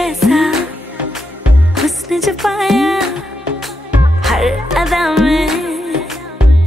जैसा हुस्न जो पाया हर अदा में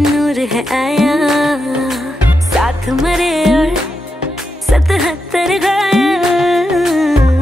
नूर है आया। साथ मरे और सतहत्तर गाया।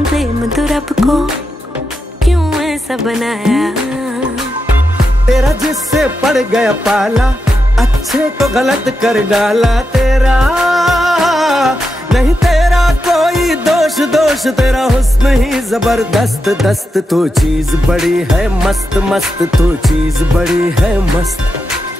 प्रेम को क्यों ऐसा बनाया? तेरा जिससे पड़ गया पाला, अच्छे को गलत कर डाला तेरा। नहीं तेरा कोई दोष दोष, तेरा हुस्न ही ज़बरदस्त। दस्त तू चीज़ बड़ी है मस्त मस्त तू चीज़ बड़ी है मस्त।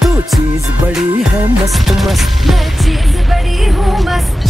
तू चीज़ बड़ी है मस्त मस्त। मैं चीज़ बड़ी हूँ मस्त।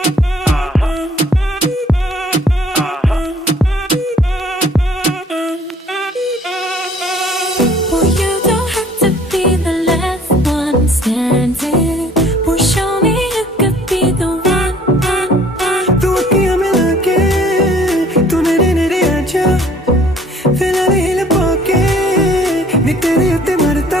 तेरे उत्ते मरता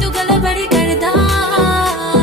तू गल बड़ी करदा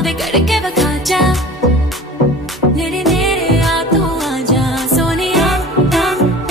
वे करके बखा जा नेड़े नेड़े आ तू आजा सोनिया आ,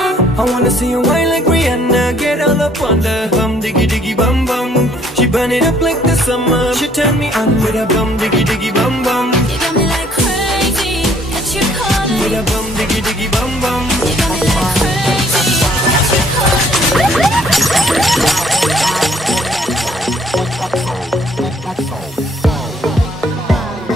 आ। I wanna see you wine like Rihanna, get all up on the bum diggy diggy bum bum. She burn it up like the summer. She turn me on with a bum diggy diggy bum bum.